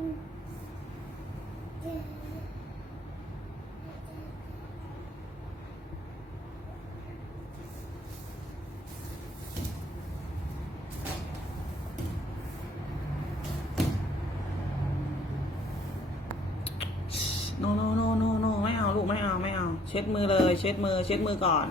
no no no no no ไม่เอาลูกไม่เอาไม่เอา เช็ดมือเลย เช็ดมือ เช็ดมือก่อน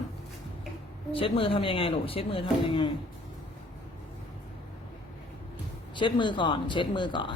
เช็ดมือทำยังไงลูกเช็ดมือทำยังไง เช็ดมือก่อน เช็ดมือก่อน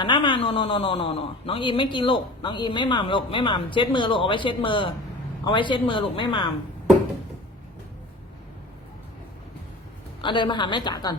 หันหน้ามาโนโนโนโนโนโนน้องอิมไม่กินลูกน้องอิมไม่ม่ำลูกไม่ม่ำเช็ดมือลูกเอาไว้เช็ดมือ เอาไว้เช็ดมือลูกไม่ม่ำเอาเดินมาหาแม่จ๋าก่อน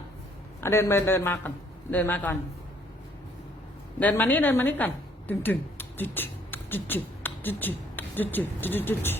เอาเดินมาเดินมาก่อนเดินมาก่อน เดินมานี่เดินมานี่ก่อนตึงตึงจุดจุดจุดจุดจุดจุดจุดจุดจุดจุดจุด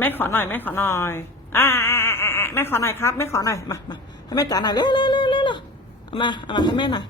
แม่ขอหน่อยแม่ขอหน่อยอ่าแม่ขอหน่อยครับแม่ขอหน่อยมามาให้แม่จ๋าหน่อยเร็วเร็วเร็วเร็วมาเอามาให้แม่หน่อย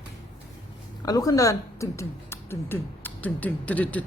เอาลุกขึ้นเดินตึงตึงตึงตึงตึงตึงตึงตึงตึง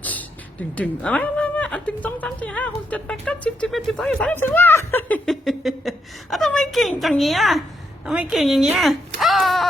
ตึงตึงเอามาเอามาเอามเอาตึงสองสามสี่ห้าหกเจ็ดแปดเก้าสิบสิบเอ็ดสิบสองสิบสามสิบสี่ว้าเอาทำไมเก่งจังเงี้ยทำไมเก่งอย่างเงี้ยอ้าว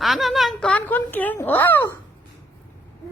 อ่านั่งก่อนคนเก่งโอ้